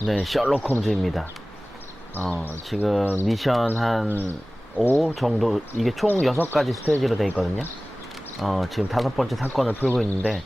네, 셜록 홈즈입니다. 어, 지금 미션 한 5 정도, 이게 총 6가지 스테이지로 되어 있거든요. 어, 지금 다섯 번째 사건을 풀고 있는데,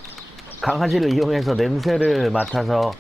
강아지를 이용해서 냄새를 맡아서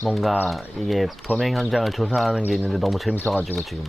뭔가 이게 범행 현장을 조사하는 게 있는데 너무 재밌어가지고 지금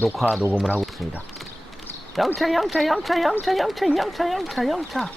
녹화, 녹음을 하고 있습니다. 영차, 영차, 영차, 영차, 영차, 영차, 영차, 영차.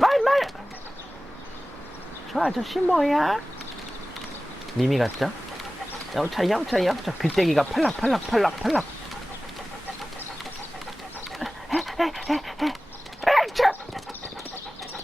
말, 말! 저 아저씨 뭐야? 미미 같죠? 영차 영차 영차 귀때기가 팔락 팔락 팔락 팔락.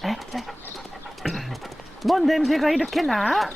뭔 냄새가 이렇게 나?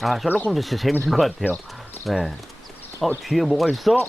아 셜록 홈즈 진짜 재밌는 것 같아요 네. 어 뒤에 뭐가 있어?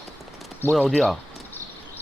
뭐야 어디야?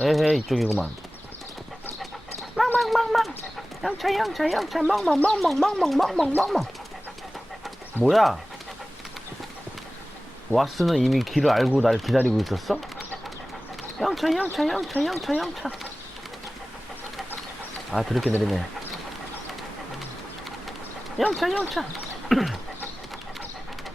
에헤 이쪽이구만 망망망망 영차 영차 영차 멍멍멍멍멍멍멍멍멍 뭐야? 와스는 이미 길을 알고 날 기다리고 있었어? 영차 영차 영차 영차 영차 아 드럽게 느리네 영차 영차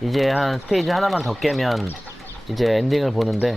이제 한 스테이지 하나만 더 깨면 이제 엔딩을 보는데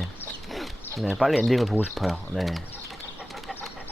네 빨리 엔딩을 보고 싶어요 네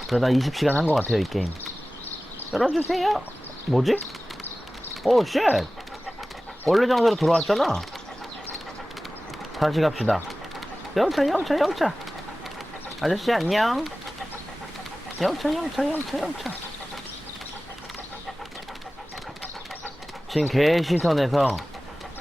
그러다 20시간 한 것 같아요 이 게임 열어주세요 뭐지? 오 쉣! 원래 장소로 돌아왔잖아. 다시 갑시다. 영차, 영차, 영차. 아저씨 안녕. 영차, 영차, 영차, 영차. 지금 개 시선에서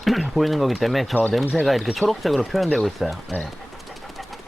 보이는 거기 때문에 저 냄새가 이렇게 초록색으로 표현되고 있어요. 네.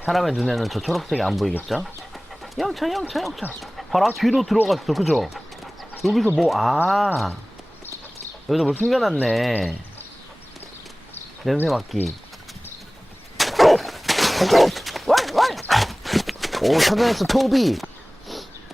사람의 눈에는 저 초록색이 안 보이겠죠? 영차, 영차, 영차. 봐라, 뒤로 들어갔어. 그죠? 여기서 뭐, 아. 여기서 뭘 숨겨놨네. 냄새 맡기. 왈, 왈! 오, 찾아냈어, 토비!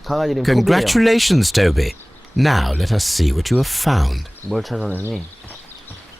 강아지 이름 토비예요. Congratulations, Toby. Now let us see what you have found. 뭘 찾아냈니?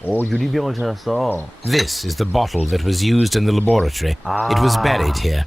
오, 유리병을 찾았어. This is the bottle that was used in the laboratory. It was Ah. buried here.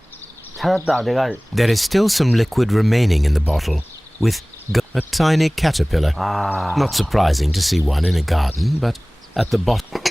찾았다, 내가. There is still some liquid remaining in the bottle, with gu- a tiny caterpillar. 아. Not surprising to see one in a garden, but at the bottom.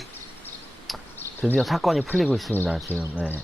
드디어 사건이 풀리고 있습니다, 지금. 네.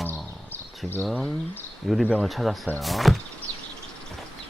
어, 지금 유리병을 찾았어요.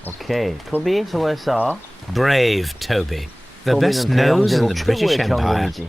오케이. 토비, 수고했어. Brave Toby. The best 토비는 nose in 대영제국 the British 최고의 Empire. 경공이지.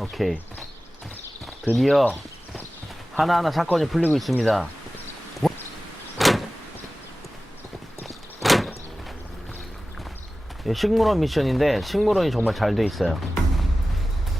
오케이. 드디어 하나하나 사건이 풀리고 있습니다. 식물원 미션인데 식물원이 정말 잘 돼 있어요.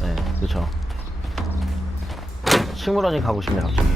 네, 그렇죠. 식물원이 가고 싶네 갑자기.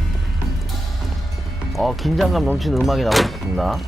어 긴장감 넘치는 음악이 나오고 있습니다.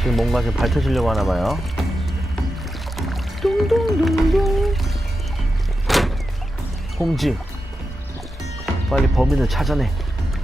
지금 뭔가 지금 밝혀지려고 하나 봐요. 뚱뚱뚱뚱. 홈즈. 빨리 범인을 찾아내.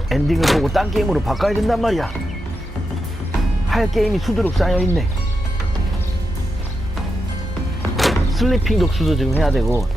엔딩을 보고 딴 게임으로 바꿔야 된단 말이야. 할 게임이 수두룩 쌓여있네. 슬리핑 독수도 지금 해야 되고.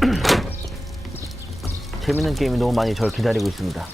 재밌는 게임이 너무 많이 절 기다리고 있습니다.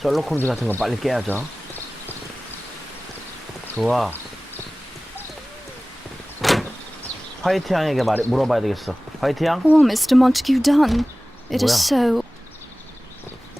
셜록 홈즈 같은 건 빨리 깨야죠. 좋아. 화이트 양에게 말 물어봐야 되겠어. 화이트 양? All Mr. Montague done. It is so.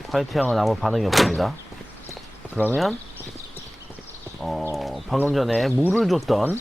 화이트 양은 아무 반응이 없습니다. 그러면 어 방금 전에 물을 줬던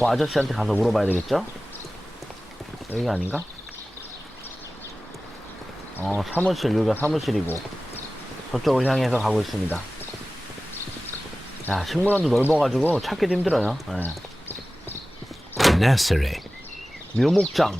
그 아저씨한테 가서 물어봐야 되겠죠? 여기가 아닌가? 어 사무실 여기가 사무실이고 저쪽을 향해서 가고 있습니다. 야 식물원도 넓어가지고 찾기도 힘들어요. 예. Nursery. 묘목장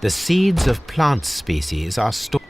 The seeds of plant species are stored.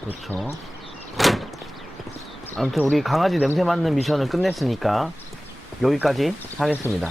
그렇죠. 아무튼 우리 강아지 냄새 맡는 미션을 끝냈으니까 여기까지 하겠습니다.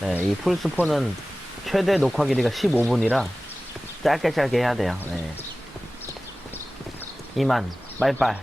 네, 이 풀스포는 최대 녹화 길이가 15분이라 짧게 짧게 해야 돼요. 네. 이만, 빠이빠이.